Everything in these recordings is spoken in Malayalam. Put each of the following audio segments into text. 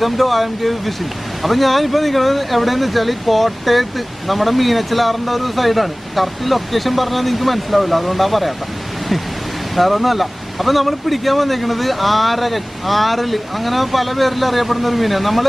Welcome to I M K fishing. അപ്പൊ ഞാനിപ്പോ നിൽക്കുന്നത് എവിടെയെന്ന് വെച്ചാൽ കോട്ടയത്ത് നമ്മുടെ മീനച്ചിലാറിന്റെ ഒരു സൈഡാണ് കറക്റ്റ് ലൊക്കേഷൻ പറഞ്ഞാൽ നിങ്ങൾക്ക് മനസ്സിലാവില്ല അതുകൊണ്ടാ പറയാത്ത. വേറെ ഒന്നുമല്ല. അപ്പൊ നമ്മൾ പിടിക്കാൻ വന്നേക്കുന്നത് ആരകൻ ആരൽ അങ്ങനെ പല പേരിൽ അറിയപ്പെടുന്ന ഒരു മീനാണ്. നമ്മൾ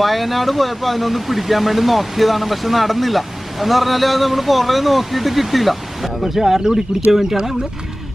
വയനാട് പോയപ്പോൾ അതിനൊന്ന് പിടിക്കാൻ വേണ്ടി നോക്കിയതാണ് പക്ഷെ നടന്നില്ല. എന്ന് പറഞ്ഞാൽ അത് നമ്മൾ കുറേ നോക്കിയിട്ട് കിട്ടിയില്ല. പക്ഷെ ആരുടെ കൂടി പിടിക്കാൻ വേണ്ടിയിട്ടാണ് നമ്മൾ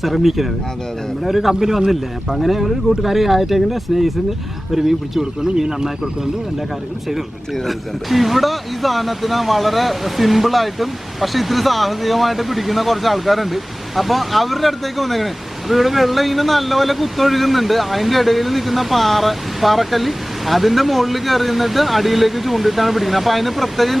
ശ്രമിക്കുന്നത്. നമ്മുടെ ഒരു കമ്പനി വന്നില്ല? അപ്പം അങ്ങനെ ഞങ്ങൾ ഒരു കൂട്ടുകാരെ ആയിട്ടെങ്കിൽ സ്നേഹിസിന് ഒരു മീൻ പിടിച്ചു കൊടുക്കുന്നു മീൻ നന്നായി കൊടുക്കുന്നുണ്ട് എല്ലാ കാര്യങ്ങളും ചെയ്തു കൊടുക്കുന്നു. ഇവിടെ ഈ സാധനത്തിന് വളരെ സിമ്പിൾ ആയിട്ടും പക്ഷെ ഇത്തിരി സാഹസികമായിട്ട് പിടിക്കുന്ന കുറച്ച് ആൾക്കാരുണ്ട്. അപ്പോൾ അവരുടെ അടുത്തേക്ക് വന്നേക്കണേ. അപ്പോൾ ഇവിടെ വെള്ളം ഇങ്ങനെ നല്ലപോലെ കുത്തൊഴുകുന്നുണ്ട്. അതിന്റെ ഇടയിൽ നിൽക്കുന്ന പാറ പാറക്കല്ല് അതിന്റെ മുകളിൽ കയറി നിന്നിട്ട് അടിയിലേക്ക് ചൂണ്ടിട്ടാണ് പിടിക്കുന്നത്. അപ്പോൾ അതിന് പ്രത്യേകം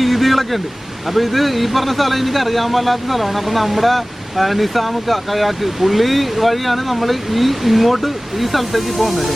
രീതികളൊക്കെ ഉണ്ട്. അപ്പോൾ ഇത് ഈ പറഞ്ഞ സ്ഥലം എനിക്ക് അറിയാൻ പാടില്ലാത്ത സ്ഥലമാണ്. അപ്പോൾ നമ്മുടെ ആ, നിസാം ക- കയാക്ക്. പുള്ളി വഴിയാണ് നമ്മൾ ഈ ഇങ്ങോട്ട് ഈ സ്ഥലത്തേക്ക് പോകുന്നത്.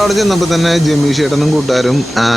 അവിടെ ചെന്നപ്പോൾ തന്നെ ജമീഷ് ചേട്ടനും കൂട്ടുകാരും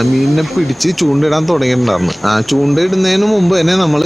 മീനിനെ പിടിച്ച് ചൂണ്ടയിടാൻ തുടങ്ങിയിട്ടുണ്ടായിരുന്നു. ആ ചൂണ്ടയിടുന്നതിന് മുമ്പ് തന്നെ നമ്മൾ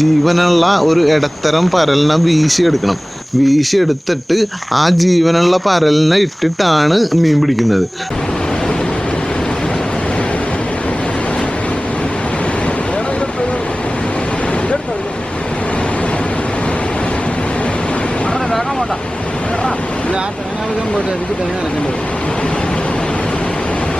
ജീവനുള്ള ഒരു ഇടത്തരം പരലിനെ വീശി എടുത്തിട്ട് ആ ജീവനുള്ള പരലിനെ ഇട്ടിട്ടാണ് മീൻ പിടിക്കുന്നത്.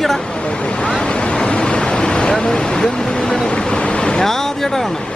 നീ നോക്കിയടാ ഞാൻ ആദ്യമായിട്ടാ കാണാം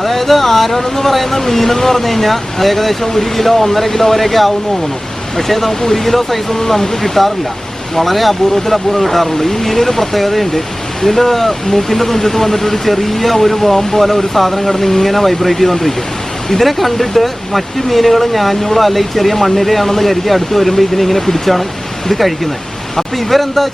അതായത് ആരോൺ എന്ന് പറയുന്ന മീൻ എന്ന് പറഞ്ഞു കഴിഞ്ഞാൽ ഏകദേശം ഒരു കിലോ ഒന്നര കിലോ വരെയൊക്കെ ആവുമെന്ന് തോന്നുന്നു. പക്ഷേ നമുക്ക് ഒരു കിലോ സൈസൊന്നും നമുക്ക് കിട്ടാറില്ല. വളരെ അപൂർവത്തിൽ അപൂർവം കിട്ടാറുള്ളൂ. ഈ മീനൊരു പ്രത്യേകതയുണ്ട്. ഇതിന്റെ മൂക്കിന്റെ തുഞ്ചത്ത് വന്നിട്ട് ഒരു ചെറിയ ഒരു ബോംബ് പോലെ ഒരു സാധനം കിടന്ന് ഇങ്ങനെ വൈബ്രേറ്റ് ചെയ്തുകൊണ്ടിരിക്കും ഇതിനെ കണ്ടിട്ട് മറ്റു മീനുകൾ ഞാഞ്ഞൂളോ അല്ലെങ്കിൽ ചെറിയ മണ്ണിരയാണെന്ന് കരുതി അടുത്ത് വരുമ്പോൾ ഇതിനെ ഇങ്ങനെ പിടിച്ചാണ് ഇത് കഴിക്കുന്നത്. അപ്പോൾ ഇവരെന്താ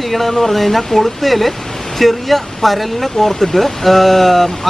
ചെയ്യണമെന്ന് പറഞ്ഞു കഴിഞ്ഞാൽ കൊളുത്തയിൽ ചെറിയ പരലിനെ കോർത്തിട്ട്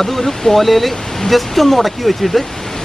അത് ഒരു കോലയിൽ ജസ്റ്റ് ഒന്ന് ഉടക്കി വെച്ചിട്ട്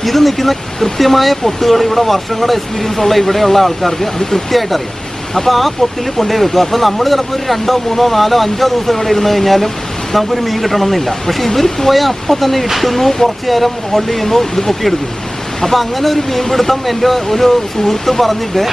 ഇത് നിൽക്കുന്ന കൃത്യമായ പൊത്തുകൾ ഇവിടെ വർഷങ്ങളുടെ എക്സ്പീരിയൻസ് ഉള്ള ഇവിടെയുള്ള ആൾക്കാർക്ക് അത് കൃത്യമായിട്ട് അറിയാം. അപ്പോൾ ആ പൊത്തിൽ കൊണ്ടുപോയി വെക്കും. അപ്പോൾ നമ്മൾ ചിലപ്പോൾ ഒരു രണ്ടോ മൂന്നോ നാലോ അഞ്ചോ ദിവസം ഇവിടെ ഇരുന്ന് കഴിഞ്ഞാലും നമുക്കൊരു മീൻ കിട്ടണമെന്നില്ല. പക്ഷേ ഇവർ പോയാൽ അപ്പോൾ തന്നെ ഇട്ടുന്നു കുറച്ച് നേരം ഹോൾഡ് ചെയ്യുന്നു ഇത് പൊക്കിയെടുക്കുന്നു അപ്പോൾ അങ്ങനെ ഒരു മീൻ പിടുത്തം എന്റെ ഒരു സുഹൃത്ത് പറഞ്ഞിട്ട്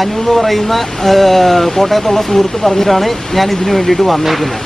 അനു എന്ന് പറയുന്ന കോട്ടയത്തുള്ള സുഹൃത്ത് പറഞ്ഞിട്ടാണ് ഞാൻ ഇതിനു വേണ്ടിയിട്ട് വന്നേക്കുന്നത്.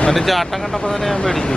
അതിന്റെ ചാട്ടം കണ്ടപ്പോ തന്നെ ഞാൻ പേടിച്ചു.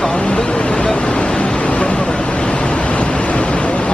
സൗണ്ട്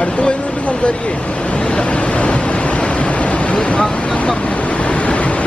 അടുത്ത് പോയി നിന്നിട്ട് സംസാരിക്കേ.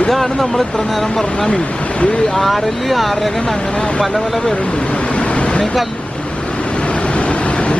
ഇതാണ് നമ്മൾ ഇത്ര നേരം പറഞ്ഞ മീൻ ഈ ആരൽ ആരകൻ അങ്ങനെ പല പല പേരുണ്ട്.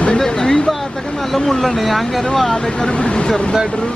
പിന്നെ ഈ ഭാഗത്തൊക്കെ നല്ല മുള്ളാണ്. ഞാൻ കയറി വാലക്കാരെ പിടിച്ചു ചെറുതായിട്ടൊരു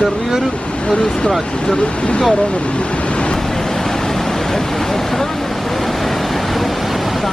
ചെറിയൊരു ഒരു സ്ക്രാച്ച് ചെറു ചോറോ പറഞ്ഞു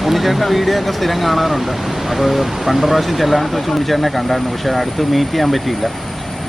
ഉണ്ണിച്ചേട്ടന്റെ വീഡിയോ ഒക്കെ സ്ഥിരം കാണാറുണ്ട്. അപ്പോൾ പണ്ട് പ്രാവശ്യം ചെല്ലാനത്ത് വെച്ച് ഉണ്ണിച്ചേട്ടനെ കണ്ടായിരുന്നു. പക്ഷേ അടുത്ത് മീറ്റ് ചെയ്യാൻ പറ്റിയില്ല.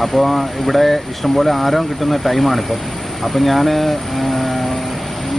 അപ്പോൾ ഇവിടെ ഇഷ്ടംപോലെ ആരോ കിട്ടുന്ന ടൈമാണിപ്പോൾ അപ്പോൾ ഞാൻ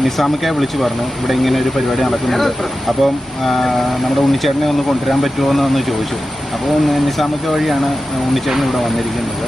നിസാമക്കെ വിളിച്ചു പറഞ്ഞു ഇവിടെ ഇങ്ങനെ ഒരു പരിപാടി നടക്കുന്നുണ്ട്. അപ്പം നമ്മുടെ ഉണ്ണിച്ചേട്ടനെ ഒന്ന് കൊണ്ടുവരാൻ പറ്റുമോ എന്ന് ഒന്ന് ചോദിച്ചു. അപ്പോൾ നിസാമക്ക വഴിയാണ് ഉണ്ണിച്ചേട്ടൻ ഇവിടെ വന്നിരിക്കുന്നത്.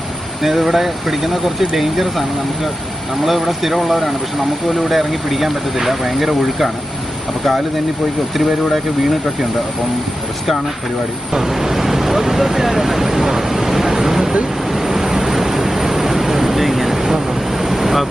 ഇവിടെ പിടിക്കുന്ന കുറച്ച് ഡേഞ്ചറസ് ആണ്. നമുക്ക് നമ്മൾ ഇവിടെ സ്ഥിരമുള്ളവരാണ്. പക്ഷെ നമുക്ക് പോലും ഇവിടെ ഇറങ്ങി പിടിക്കാൻ പറ്റത്തില്ല. ഭയങ്കര ഒഴുക്കാണ്. അപ്പോൾ കാൽ തന്നെ പോയി ഒത്തിരി പേര് ഇവിടെയൊക്കെ വീണിട്ടൊക്കെ ഉണ്ട്. അപ്പം റിസ്ക്കാണ് പരിപാടി.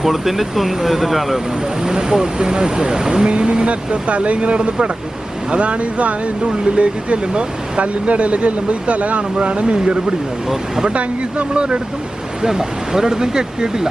കൊളുത്തിന്റെ ഇതിലാണ് ഇങ്ങനെ വെച്ചേക്കാം മീൻ ഇങ്ങനെ തല ഇങ്ങനെ കിടന്ന് പിടക്കും. അതാണ് ഈ സാധനം ഇതിന്റെ ഉള്ളിലേക്ക് ചെല്ലുമ്പോൾ കല്ലിന്റെ ഇടയിലേക്ക് ചെല്ലുമ്പോൾ ഈ തല കാണുമ്പോഴാണ് മീൻ കയറി പിടിക്കുന്നത്. അപ്പൊ ടങ്കീസ് നമ്മൾ ഒരിടത്തും വേണ്ട ഒരിടത്തും കെട്ടിയിട്ടില്ല.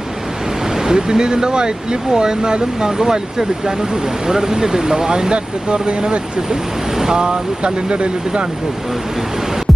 ഇത് പിന്നെ ഇതിന്റെ വയറ്റിൽ പോയെന്നാലും നമുക്ക് വലിച്ചെടുക്കാനും സുഖം ഒരിടത്തും കെട്ടിയിട്ടില്ല. അതിന്റെ അറ്റത്ത് വെറുതെ ഇങ്ങനെ വെച്ചിട്ട് ആ കല്ലിന്റെ ഇടയിലിട്ട് കാണിച്ചു കൊടുക്കും.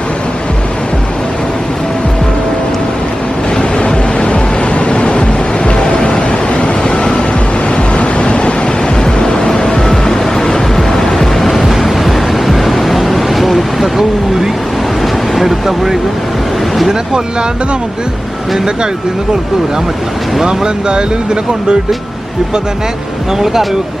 ഇതിനെ കൊല്ലാണ്ട് നമുക്ക് ഇതിന്റെ കഴുത്തിൽ നിന്ന് കൊടുത്തു വിടാൻ പറ്റില്ല. അപ്പൊ നമ്മൾ എന്തായാലും ഇതിനെ കൊണ്ടുപോയിട്ട് ഇപ്പൊ തന്നെ നമ്മൾ കറി വെക്കും?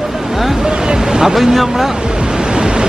അപ്പൊ ഇനി നമ്മളെ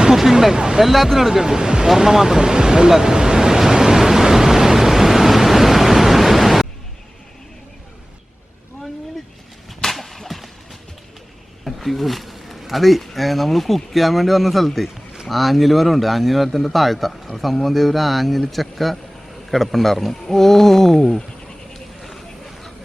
കുക്കിംഗ് ടൈം എല്ലാത്തിനും എടുക്കണ്ട്. ഒരെണ്ണം മാത്രം എല്ലാത്തിനും. അതെ നമ്മൾ കുക്ക് ചെയ്യാൻ വേണ്ടി വന്ന സ്ഥലത്തെ ആഞ്ഞിലി മരം ഉണ്ട് ആഞ്ഞിലി വരത്തിന്റെ താഴ്ത്ത. അപ്പോൾ സംഭവം ഒരു ആഞ്ഞിലി ചക്ക കിടപ്പുണ്ടായിരുന്നു. ഓ.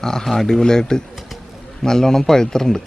ആ അടിപൊളിയായിട്ട് നല്ലോണം പഴുത്തിട്ടുണ്ട്.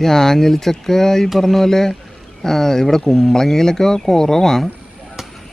ഈ ആഞ്ഞലിച്ചക്ക ഈ പറഞ്ഞ പോലെ ഇവിടെ കുമ്പളങ്ങയിലൊക്കെ കുറവാണ്.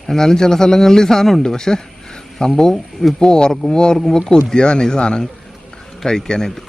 എന്നാലും ചില സ്ഥലങ്ങളിൽ ഈ സാധനം ഉണ്ട് പക്ഷെ സംഭവം ഇപ്പോൾ ഓർക്കുമ്പോൾ ഓർക്കുമ്പോൾ കൊതിയാണ് ഈ സാധനം കഴിക്കാനായിട്ട്.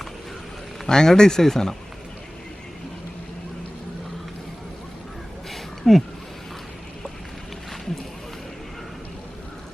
ഭയങ്കര ടേസ്റ്റായി സാധനം.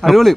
അടിപൊളി.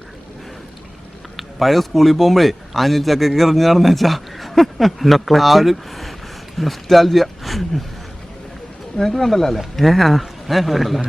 പഴയ സ്കൂളിൽ പോകുമ്പോഴേ ആഞ്ഞിൽ ചക്കൊക്കെ എറിഞ്ഞു നടന്നു വെച്ചാ. ആ ഒരു നൊസ്റ്റാൾജിയ നിനക്ക് കണ്ടല്ലോ അല്ലേ? ഏഹ് കണ്ടല്ലോ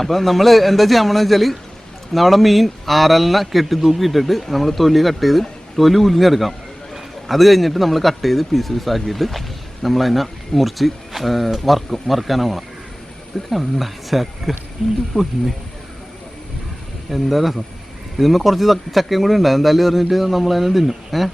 അപ്പൊ നമ്മൾ എന്താ ചെയ്യാന്ന് വെച്ചാൽ നമ്മുടെ മീൻ ആറലിനെ കെട്ടി തൂക്കി ഇട്ടിട്ട് നമ്മൾ തൊലി കട്ട് ചെയ്ത് തൊലി ഉലിഞ്ഞെടുക്കണം അത് കഴിഞ്ഞിട്ട് നമ്മൾ കട്ട് ചെയ്ത് പീസ് പീസ് ആക്കിയിട്ട് നമ്മൾ അതിനെ മുറിച്ച് വറക്കും വറുക്കും. വറുക്കാനാ പോണം. ഇത് കണ്ട ചക്ക. പൊന്നെ. എന്താ രസം? ഇതിന്മേ കുറച്ച് ചക്ക- ചക്കയും കൂടി ഉണ്ട്. എന്തായാലും എറിഞ്ഞിട്ട് നമ്മൾ അതിനെ തിന്നും. ഏ.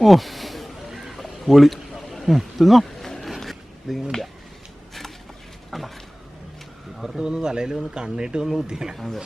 ഓ. പൊളി. തിന്നോ? ഇതിങ്ങനെ ഇല്ല. ഇപ്പുറത്ത് വന്ന് തലയിൽ വന്ന് കണ്ണിട്ട് വന്ന് കുത്തിയാണ്.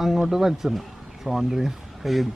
അങ്ങോട്ട് വലിച്ചിടണം സ്വാതന്ത്ര്യം. കൈയടി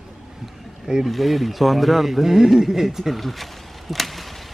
കൈയടി കൈയടി സ്വാതന്ത്ര്യം ഓടിച്ച്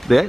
ദേ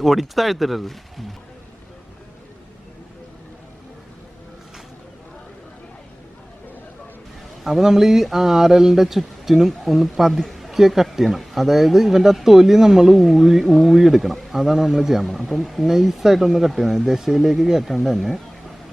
അപ്പോൾ നമ്മൾ ഈ ആരലിന്റെ ചുറ്റിനും ഒന്ന് പതുക്കെ കട്ട് ചെയ്യണം. അതായത് ഇവന്റെ തൊലി നമ്മൾ ഊഴി ഊഴിയെടുക്കണം അതാണ് നമ്മൾ ചെയ്യാൻ പോകുന്നത് അപ്പം നൈസായിട്ടൊന്ന് കട്ട് ചെയ്യണം. ദശയിലേക്ക് കയറ്റാണ്ട് തന്നെ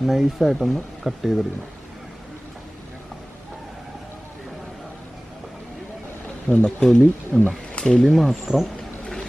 നൈസായിട്ടൊന്ന് കട്ട് ചെയ്തെടുക്കണം. വേണ്ട തൊലി എന്നാ തൊലി മാത്രം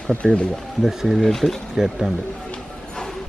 കട്ട് ചെയ്തെടുക്കുക. ദശയിലേക്ക് കയറ്റാണ്ട്.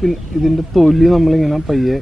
പിന്നെ ഇതിന്റെ തൊലി നമ്മളിങ്ങനെ പയ്യെ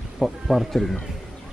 പറിച്ചെടുക്കണം.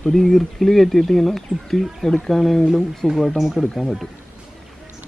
ഒരു ഈർക്കിൽ കയറ്റിയിട്ട് ഇങ്ങനെ കുത്തി എടുക്കുകയാണെങ്കിലും സുഖമായിട്ട് നമുക്ക് എടുക്കാൻ പറ്റും.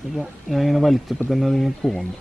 അപ്പോൾ ഞാൻ ഇങ്ങനെ വലിച്ചപ്പോൾ തന്നെ അതിങ്ങനെ പോകുന്നു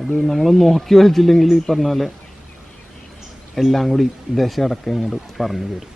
അത് നമ്മൾ നോക്കി വലിച്ചില്ലെങ്കിൽ ഈ പറഞ്ഞ പോലെ എല്ലാം കൂടി ദശ അടക്കം ഇങ്ങോട്ട് പറഞ്ഞു തരും.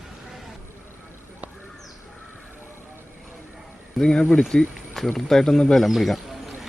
ഇതിങ്ങനെ പിടിച്ച് ചെറുതായിട്ടൊന്ന് ബലം പിടിക്കാം.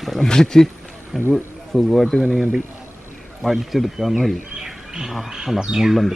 ബലം പിടിച്ച് നമുക്ക് സുഖമായിട്ട് ഇതിനെ വഴി. അല്ല മുള്ളുണ്ട്.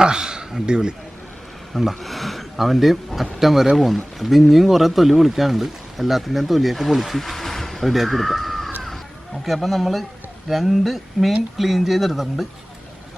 ആ അടിപൊളി. കണ്ട അവന്റെയും അറ്റം വരെ പോകുന്നു. അപ്പം ഇനിയും കുറേ തൊലി പൊളിക്കാനുണ്ട്. എല്ലാത്തിന്റെയും തൊലിയൊക്കെ പൊളിച്ച് റെഡിയാക്കി എടുക്കാം. ഓക്കെ അപ്പം നമ്മൾ രണ്ട് മെയിൻ ക്ലീൻ ചെയ്തെടുത്തിട്ടുണ്ട്.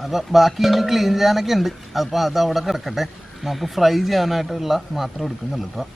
അപ്പോൾ ബാക്കി ഇനി ക്ലീൻ ചെയ്യാനൊക്കെ ഉണ്ട്. അപ്പോൾ അത് അവിടെ കിടക്കട്ടെ. നമുക്ക് ഫ്രൈ ചെയ്യാനായിട്ടുള്ള മാത്രം എടുക്കുന്നുള്ളൂ ഇപ്പോൾ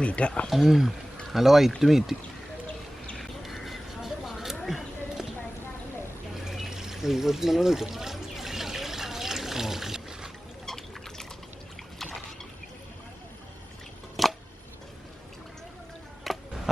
മീറ്റ നല്ല വൈറ്റ് മീറ്റ്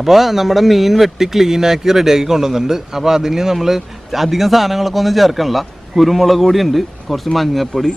അപ്പോൾ നമ്മുടെ മീൻ വെട്ടി ക്ലീനാക്കി റെഡിയാക്കി കൊണ്ടുവന്നിട്ടുണ്ട്. അപ്പോൾ അതിന് നമ്മൾ അധികം സാധനങ്ങളൊക്കെ ഒന്നും ചേർക്കണില്ല. കുരുമുളക് പൊടി ഉണ്ട് കുറച്ച് മഞ്ഞൾപ്പൊടി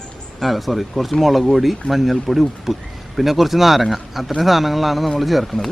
അല്ല സോറി കുറച്ച് മുളക് പൊടി മഞ്ഞൾപ്പൊടി ഉപ്പ് പിന്നെ കുറച്ച് നാരങ്ങ. അത്രയും സാധനങ്ങളാണ് നമ്മൾ ചേർക്കുന്നത്.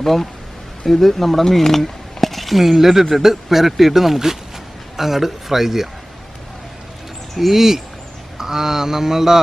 അപ്പം ഇത് നമ്മുടെ മീൻ മീനിലിട്ടിട്ടിട്ട് പുരട്ടിയിട്ട് നമുക്ക് അങ്ങോട്ട് ഫ്രൈ ചെയ്യാം. ഈ നമ്മളുടെ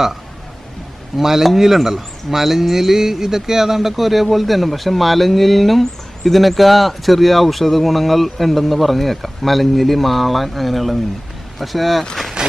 മലഞ്ഞിലുണ്ടല്ലോ. മലഞ്ഞിൽ ഇതൊക്കെ ഏതാണ്ടൊക്കെ ഒരേപോലെ തന്നെ പക്ഷെ മലഞ്ഞിലിനും ഇതിനൊക്കെ ചെറിയ ഔഷധ ഗുണങ്ങൾ ഉണ്ടെന്ന് പറഞ്ഞു കേൾക്കാം. മലഞ്ഞിൽ മാളാൻ അങ്ങനെയുള്ള മീൻ. പക്ഷേ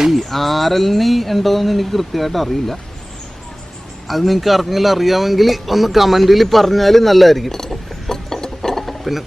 ഈ ആരലിന് ഉണ്ടോ എന്ന് എനിക്ക് കൃത്യമായിട്ട് അറിയില്ല. അത് നിങ്ങൾക്ക് ആർക്കെങ്കിലും അറിയാമെങ്കിൽ ഒന്ന് കമന്റിൽ പറഞ്ഞാൽ നല്ലതായിരിക്കും. പിന്നെ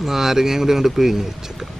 നാരങ്ങയും കൂടി അങ്ങോട്ട് പിഴിഞ്ഞ് വെച്ചേക്കാം.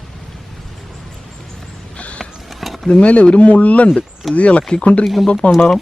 ഇതിന്മേലെ ഒരു മുള്ളുണ്ട്. ഇത് ഇളക്കിക്കൊണ്ടിരിക്കുമ്പോൾ പണ്ടാറം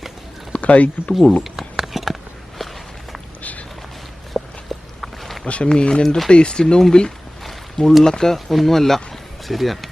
കൈക്കിട്ട് കൊള്ളും പക്ഷെ മീനിന്റെ ടേസ്റ്റിന്റെ മുമ്പിൽ മുള്ളൊക്കെ ഒന്നുമല്ല. ശരിയാണ്.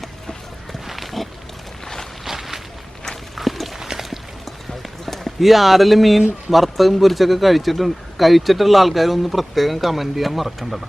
ഈ ആരൽ മീൻ വറുത്തതും പൊരിച്ചൊക്കെ കഴിച്ചിട്ട് കഴിച്ചിട്ടുള്ള ആൾക്കാരൊന്ന് പ്രത്യേകം കമന്റ് ചെയ്യാൻ മറക്കണ്ടടാ.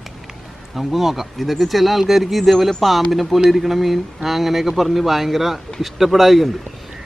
നമുക്ക് നോക്കാം. ഇതൊക്കെ ചില ആൾക്കാർക്ക് ഇതേപോലെ പാമ്പിനെ പോലെ ഇരിക്കണ മീൻ അങ്ങനെയൊക്കെ പറഞ്ഞ് ഭയങ്കര ഇഷ്ടപ്പെടായിട്ടുണ്ട്.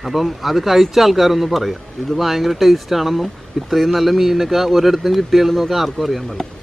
അപ്പം അത് കഴിച്ച ആൾക്കാരൊന്ന് പറയാം. ഇത് ഭയങ്കര ടേസ്റ്റ് ആണെന്നും ഇത്രയും നല്ല മീനൊക്കെ ഒരിടത്തും കിട്ടിയാലെന്നൊക്കെ ആർക്കും അറിയാൻ പറ്റില്ല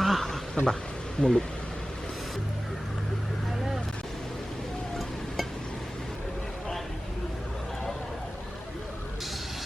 ആ കണ്ട മുള്ളു.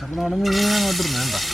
നമ്മുടെ മീൻ അങ്ങോട്ട്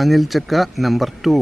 ആഞ്ഞിൽ ചക്ക നമ്പർ ടു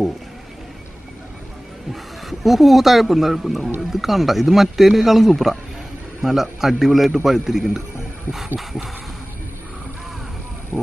ഊഹൂ തഴപ്പുന്നു തഴപ്പുന്നു ഇത് കണ്ട ഇത് മറ്റേനേക്കാളും സൂപ്പറാ നല്ല അടിപൊളിയായിട്ട് പഴുത്തിരിക്കുന്നുണ്ട്. ഓ.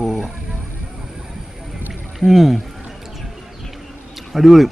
അടിപൊളി.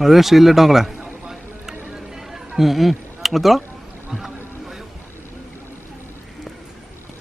അത് കേട്ടോ മക്കളെ. എത്ര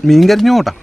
മീൻ കരിഞ്ഞു പോട്ടാ.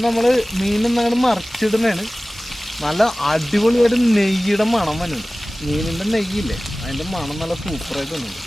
അപ്പോൾ നമ്മൾ മീനൊന്നങ്ങോട്ട് മറിച്ചിടുന്നതാണ്. നല്ല അടിപൊളിയായിട്ട് നെയ്യുടെ മണം വരുന്നുണ്ട് മീനിന്റെ നെയ്യില്ലേ? അതിന്റെ മണം നല്ല സൂപ്പറായിട്ട് വന്നുണ്ട്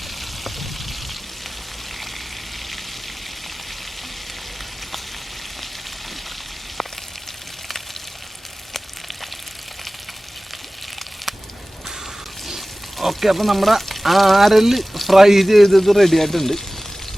ഓക്കെ അപ്പം നമ്മുടെ ആരൽ ഫ്രൈ ചെയ്തത് റെഡി ആയിട്ടുണ്ട്.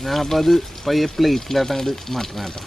ഞാൻ അപ്പോൾ അത് പയ്യെ പ്ലേറ്റിലായിട്ട് അങ്ങോട്ട് മാറ്റണം കേട്ടോ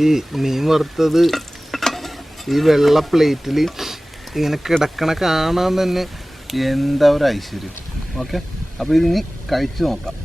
ഈ മീൻ വറുത്തത് ഈ വെള്ള പ്ലേറ്റിൽ ഇങ്ങനെ കിടക്കണ കാണാൻ തന്നെ എന്താ ഒരു ഐശ്വര്യം. ഓക്കെ അപ്പോൾ ഇതിനി കഴിച്ചു നോക്കാം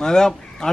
നല്ല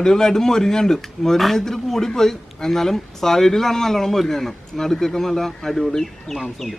അടിപൊളിയായിട്ട് മൊരിഞ്ഞുണ്ട്. മൊരിഞ്ഞ കൂടി പോയി എന്നാലും സൈഡിലാണ് നല്ലോണം മൊരിഞ്ഞെണ്ണം നടുക്കൊക്കെ നല്ല അടിപൊളി മാംസമുണ്ട്.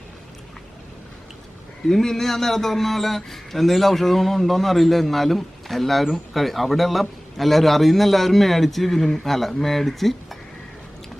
ഈ മീനിന് ഞാൻ നേരത്തെ പറഞ്ഞ പോലെ എന്തെങ്കിലും ഔഷധ ഗുണം അറിയില്ല. എന്നാലും എല്ലാവരും അവിടെയുള്ള എല്ലാവരും അറിയുന്ന എല്ലാവരും മേടിച്ച് അല്ല മേടിച്ച്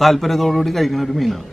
താല്പര്യത്തോടുകൂടി കഴിക്കുന്ന ഒരു മീനാണ്.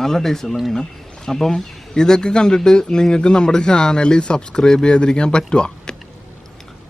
നല്ല ടേസ്റ്റുള്ള മീനാണ്. അപ്പം ഇതൊക്കെ കണ്ടിട്ട് നിങ്ങൾക്ക് നമ്മുടെ ചാനൽ സബ്സ്ക്രൈബ് ചെയ്തിരിക്കാൻ പറ്റുമോ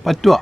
പറ്റുമോ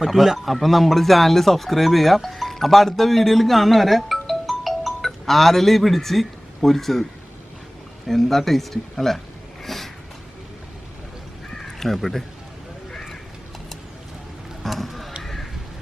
പറ്റൂല. അപ്പൊ നമ്മുടെ ചാനൽ സബ്സ്ക്രൈബ് ചെയ്യാം. അപ്പൊ അടുത്ത വീഡിയോയിൽ കാണുന്നവരെ ആരലി പിടിച്ച് പൊരിച്ചത്? എന്താ ടേസ്റ്റ് അല്ലേ?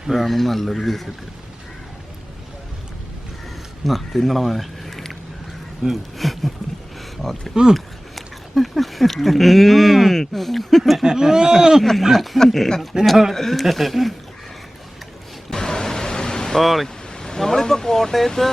ഇതാണ് നല്ലൊരു പീസ് തിന്നണമേ എന്നാ തിന്നണം മോനെ. ഓക്കെ. നമ്മളിപ്പോ കോട്ടയത്ത്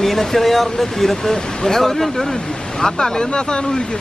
മീനച്ചിളയാറിന്റെ മീനച്ചിറയാറിന്റെ തീരത്ത് ഒരു ഒരു മിനിറ്റ് ഒരു മിനിറ്റ്. ആ തലേന്ന് ആ സാധനം ഊരിക്കും?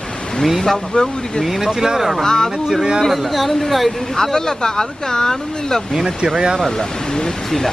അതല്ല അത് കാണുന്നില്ല. മീനച്ചിറയാറല്ല. മീനച്ചില.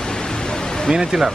മീനച്ചിലാർ.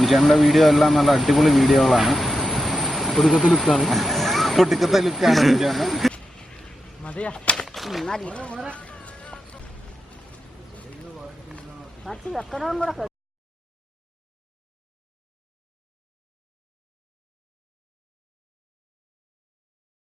ചേട്ടന്റെ വീഡിയോ എല്ലാം നല്ല അടിപൊളി വീഡിയോകളാണ്. ഒടുക്കത്തെ ലുക്കാണ് ഒടുക്കത്തെ ലുക്കാണ് ചേട്ടൻ കുറച്ച് വെക്കണവും കൂടെ